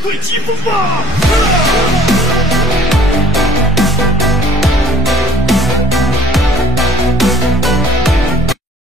对疾风吧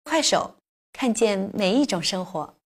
快手看见每一种生活。